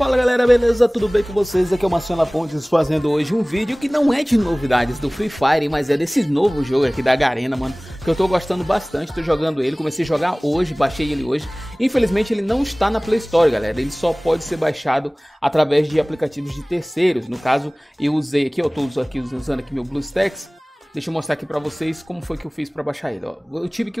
Fala galera, beleza? Tudo bem com vocês? Aqui é o Marcelo Pontes fazendo hoje um vídeo que não é de novidades do Free Fire, mas é desse novo jogo aqui da Garena, mano, que eu tô gostando bastante, tô jogando ele, comecei a jogar hoje, baixei ele hoje. Infelizmente ele não está na Play Store, galera, ele só pode ser baixado através de aplicativos de terceiros. No caso, eu usei aqui, eu tô usando aqui meu BlueStacks, Deixa eu mostrar aqui para vocês como foi que eu fiz para baixar ele. Ó. Eu tive que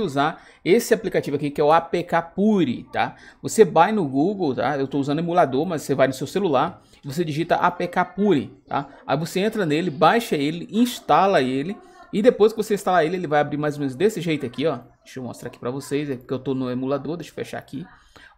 usar esse aplicativo aqui que é o APK Puri, tá? Você vai no Google, tá? Eu estou usando emulador, mas você vai no seu celular, você digita APK Puri, tá? Aí você entra nele, baixa ele, instala ele e depois que você instalar ele, ele vai abrir mais ou menos desse jeito aqui, ó. Deixa eu mostrar aqui para vocês, é porque eu estou no emulador, deixa eu fechar aqui.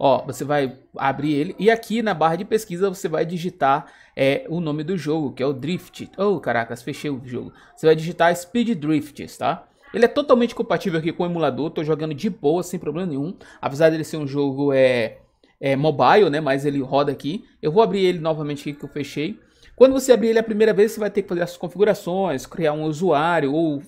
Ó, você vai abrir ele e aqui na barra de pesquisa você vai digitar é, o nome do jogo, que é o Drift. Oh, caracas, fechei o jogo. Você vai digitar Speed Drifts, tá? Ele é totalmente compatível aqui com o emulador, tô jogando de boa, sem problema nenhum. Apesar dele ser um jogo é, é mobile, né, mas ele roda aqui. Eu vou abrir ele novamente aqui que eu fechei. Quando você abrir ele a primeira vez, você vai ter que fazer as configurações, criar um usuário ou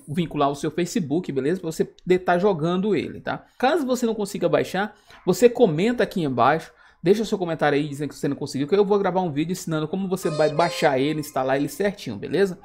vincular o seu Facebook, beleza? Para você estar tá jogando ele, tá? Caso você não consiga baixar, você comenta aqui embaixo, deixa seu comentário aí dizendo que você não conseguiu, que eu vou gravar um vídeo ensinando como você vai baixar ele, instalar ele certinho, beleza?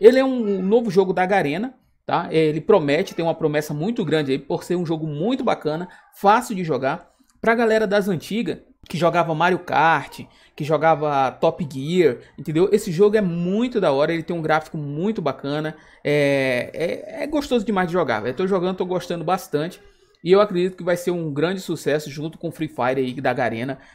Ele é um novo jogo da Garena, tá? Ele promete, tem uma promessa muito grande aí por ser um jogo muito bacana, fácil de jogar. Pra galera das antigas, que jogava Mario Kart, que jogava Top Gear, entendeu? Esse jogo é muito da hora, ele tem um gráfico muito bacana, é, é, é gostoso demais de jogar. Eu tô jogando, tô gostando bastante. E eu acredito que vai ser um grande sucesso junto com o Free Fire aí da Garena.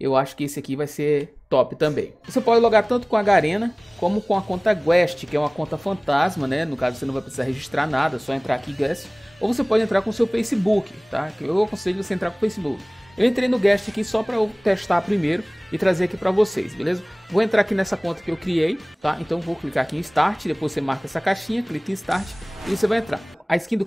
Eu acho que esse aqui vai ser top também. Você pode logar tanto com a Garena como com a conta Guest, que é uma conta fantasma, né? No caso você não vai precisar registrar nada, só entrar aqui Guest. Ou você pode entrar com o seu Facebook, tá? Eu aconselho você entrar com o Facebook. Eu entrei no Guest aqui só para eu testar primeiro e trazer aqui para vocês, beleza? Vou entrar aqui nessa conta que eu criei, tá? Então vou clicar aqui em Start, depois você marca essa caixinha, clica em Start e você vai entrar. A skin do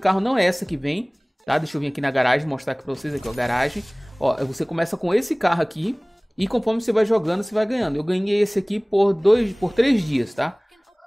carro não é essa que vem, tá? Deixa eu vir aqui na garagem, mostrar aqui para vocês aqui, ó, garagem. Ó, você começa com esse carro aqui e conforme você vai jogando, você vai ganhando. Eu ganhei esse aqui por dois, por três dias, tá?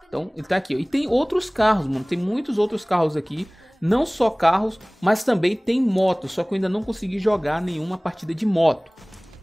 Então ele tá aqui, ó. E tem outros carros, mano, tem muitos outros carros aqui não só carros, mas também tem motos, só que eu ainda não consegui jogar nenhuma partida de moto.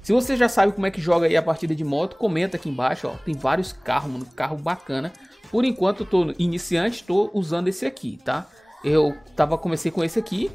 Se você já sabe como é que joga aí a partida de moto, comenta aqui embaixo, ó, tem vários carros, mano, carro bacana. Por enquanto eu tô iniciante, tô usando esse aqui, tá? Eu tava comecei com esse aqui,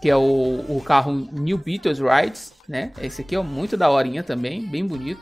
que é o, o carro New Beatles Rides, né? Esse aqui é muito da horinha também, bem bonito.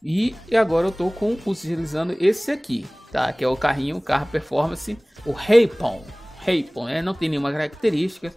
E, e agora eu tô com utilizando esse aqui, tá? Que é o carrinho, o carro performance, o Raypon. Raypon, né? Não tem nenhuma característica.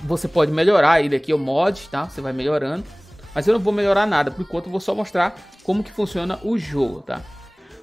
Você pode melhorar ele aqui, o mod, tá? Você vai melhorando. Mas eu não vou melhorar nada, por enquanto eu vou só mostrar como que funciona o jogo, tá?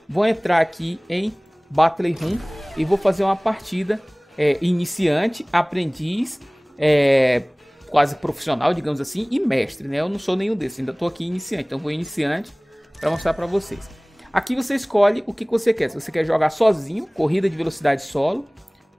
Vou entrar aqui em Battle Room e vou fazer uma partida é, iniciante, aprendiz, é, quase profissional, digamos assim, e mestre, né? Eu não sou nenhum desses, ainda estou aqui iniciante, então vou iniciante para mostrar para vocês. Aqui você escolhe o que você quer. Se você quer jogar sozinho, corrida de velocidade solo,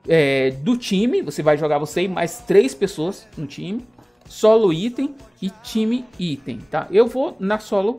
é, do time, você vai jogar você e mais três pessoas no time, solo item e time item, tá? Eu vou na solo,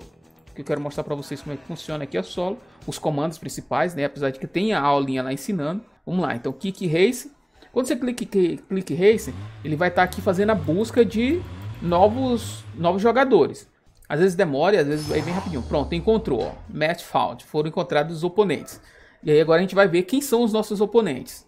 que eu quero mostrar para vocês como é que funciona aqui a solo, os comandos principais, né? Apesar de que tem a aulinha lá ensinando. Vamos lá, então Kick Race. Quando você clica clique Race, ele vai estar tá aqui fazendo a busca de novos, novos jogadores. Às vezes demora, às vezes vai bem rapidinho. Pronto, encontrou, ó. Match found. Foram encontrados os oponentes. E aí agora a gente vai ver quem são os nossos oponentes.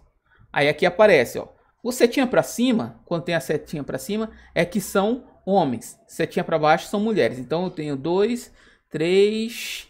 Aí aqui aparece, ó. O setinha para cima, quando tem a setinha para cima, é que são homens. Setinha para baixo são mulheres. Então eu tenho dois, três,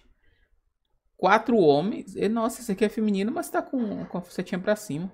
quatro homens. E, nossa, esse aqui é feminino, mas tá com, com a setinha para cima.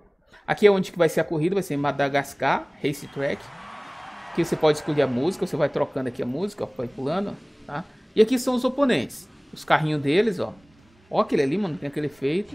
Aqui é onde que vai ser a corrida, vai ser Madagascar Race Track. Aqui você pode escolher a música, você vai trocando aqui a música, ó, vai pulando, tá? E aqui são os oponentes. Os carrinhos deles, ó. Ó aquele ali, mano, tem aquele efeito.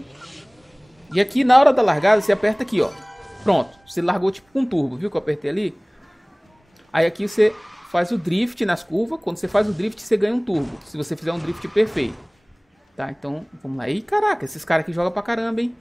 E aqui na hora da largada você aperta aqui, ó. Pronto, você largou tipo com turbo, viu que eu apertei ali? Aí aqui você faz o drift nas curvas. Quando você faz o drift, você ganha um turbo. Se você fizer um drift perfeito. Tá, então vamos lá. Ih, caraca, esses caras aqui jogam pra caramba, hein?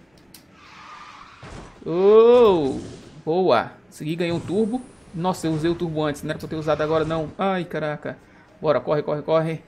Oh, boa. Consegui ganhar um turbo. Nossa, eu usei o turbo antes. Não era pra eu ter usado agora, não. Ai, caraca. Bora, corre, corre, corre.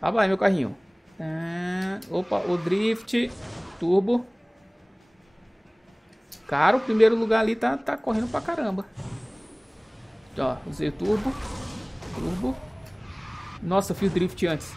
Lá vai, meu carrinho. Ah, opa, o drift. Turbo. Cara, o primeiro lugar ali tá, tá correndo pra caramba. Ó, usei turbo. Turbo. Nossa, fiz drift antes.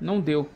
Não deu.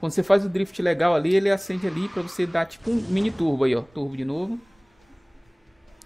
Quando você faz o drift legal ali, ele acende ali pra você dar tipo um mini turbo aí, ó. Turbo de novo.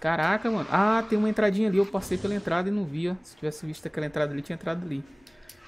Caraca, mano. Ah, tem uma entradinha ali. Eu passei pela entrada e não via. Se tivesse visto aquela entrada ali, tinha entrado ali.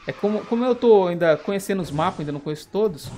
É como, como eu tô ainda conhecendo os mapas, ainda não conheço todos.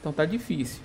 Então tá difícil.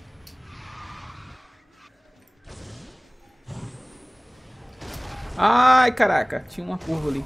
Ai, caraca. Tinha uma curva ali.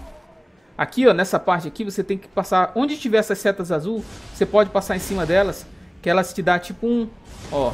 Aqui, ó, nessa parte aqui, você tem que passar... Onde tiver essas setas azul, você pode passar em cima delas. Que elas te dá tipo um... Ó.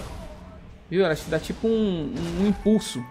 Viu? Elas te dá tipo um, um, um impulso.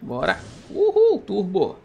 Bora. Uhul, turbo.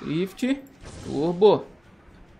Drift. Turbo.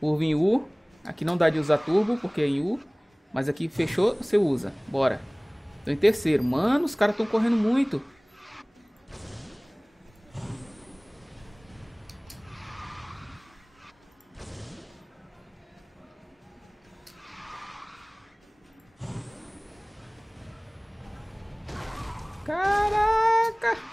Curva em U. Aqui não dá de usar turbo, porque é em U. Mas aqui fechou, você usa. Bora. Tô em terceiro. Mano, os caras estão correndo muito.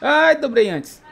Ai, dobrei antes.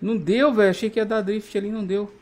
Não deu, velho. Achei que ia dar drift ali, não deu.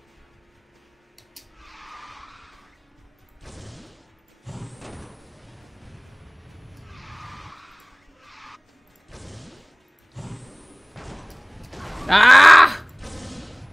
Ah!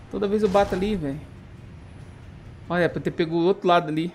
Toda vez eu bato ali, velho. Olha, pra ter pego o outro lado ali.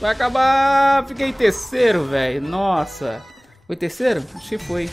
Vai acabar! Fiquei em terceiro, velho. Nossa. Foi terceiro? Acho que foi.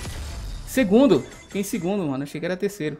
Segundo. Fiquei em segundo, mano. Achei que era terceiro.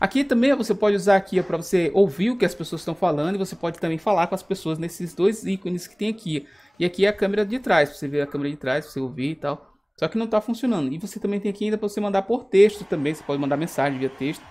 Aqui também você pode usar aqui para você ouvir o que as pessoas estão falando e você pode também falar com as pessoas nesses dois ícones que tem aqui. E aqui é a câmera de trás, pra você ver a câmera de trás, pra você ouvir e tal. Só que não está funcionando. E você também tem aqui ainda para você mandar por texto também, você pode mandar mensagem via texto.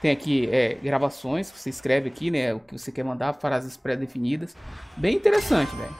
Tem aqui é, gravações, você escreve aqui, né, o que você quer mandar, frases pré-definidas. Bem interessante, velho.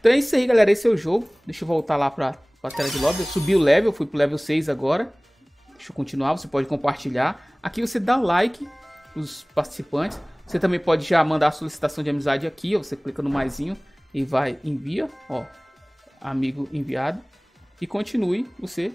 Então é isso aí, galera, esse é o jogo. Deixa eu voltar lá para a tela de lobby. Eu subi o level, fui pro level 6 agora. Deixa eu continuar, você pode compartilhar. Aqui você dá like os participantes. Você também pode já mandar a solicitação de amizade aqui, ó. Você clica no maisinho e vai envia, ó, amigo enviado. E continue você.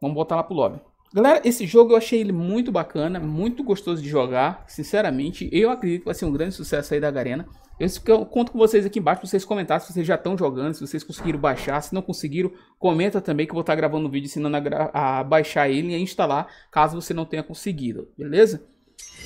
Vamos voltar lá pro lobby. Galera, esse jogo eu achei ele muito bacana, muito gostoso de jogar, sinceramente. Eu acredito que vai ser um grande sucesso aí da Garena. Eu conto com vocês aqui embaixo para vocês comentarem se vocês já estão jogando, se vocês conseguiram baixar. Se não conseguiram, comenta também que eu vou estar gravando um vídeo ensinando a, a baixar ele e a instalar, caso você não tenha conseguido, beleza?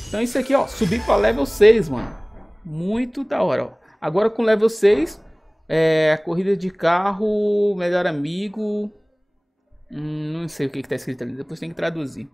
Então isso aqui, ó, subir para level 6, mano. Muito da hora, ó. Agora com level 6, é, corrida de carro, melhor amigo. Hum, não sei o que, que tá escrito ali, depois tem que traduzir.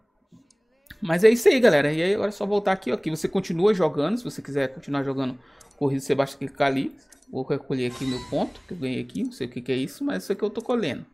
Mas é isso aí, galera. E aí agora é só voltar aqui, ó. Aqui você continua jogando. Se você quiser continuar jogando corrida, você basta clicar ali. Vou recolher aqui meu ponto, que eu ganhei aqui. Não sei o que, que é isso, mas isso aqui eu tô colhendo.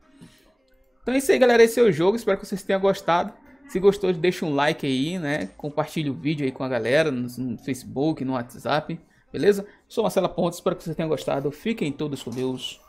Então é isso aí, galera. Esse é o jogo. Espero que vocês tenham gostado. Se gostou, deixa um like aí, né? Compartilhe o vídeo aí com a galera no, no Facebook, no WhatsApp. Beleza? Sou Marcela Pontes, espero que vocês tenham gostado. Fiquem todos com Deus.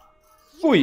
Fui!